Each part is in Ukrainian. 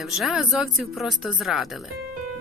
Невже азовців просто зрадили,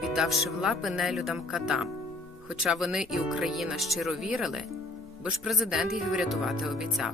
віддавши в лапи нелюдам катам? Хоча вони і Україна щиро вірили, бо ж президент їх врятувати обіцяв.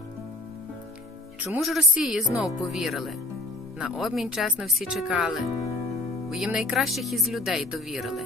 Чому ж Росії знов повірили? На обмін чесно всі чекали, бо їм найкращих із людей довірили,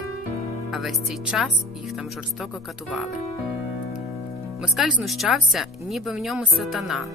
а весь цей час їх там жорстоко катували. Москаль знущався, ніби в ньому сатана.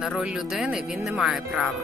На роль людини він не має права.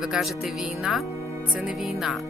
Ви кажете, війна це не війна,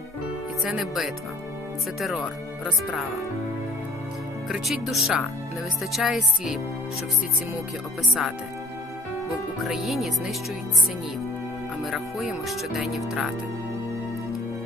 і це не битва, це терор, розправа. Кричить душа, не вистачає слів, щоб всі ці муки описати, бо в Україні знищують синів, а ми рахуємо щоденні втрати.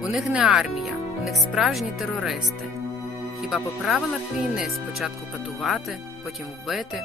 У них не армія, у них справжні терористи. Хіба по правилах війни спочатку катувати, потім вбити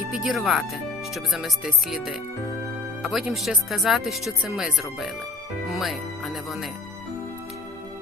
і підірвати, щоб замести сліди, а потім ще сказати, що це ми зробили. Ми, а не вони.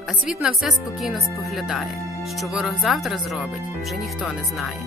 А світ на все спокійно споглядає, що ворог завтра зробить, вже ніхто не знає.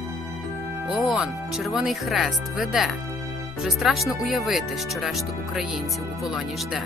ООН, Червоний Хрест, веде. Вже страшно уявити, що решту українців у полоні жде.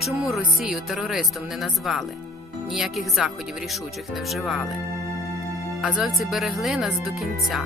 Чому Росію терористом не назвали? Ніяких заходів рішучих не вживали. Азовці берегли нас до кінця,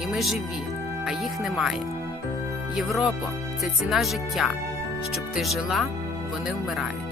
і ми живі, а їх немає. Європо це ціна життя. Щоб ти жила, вони вмирають.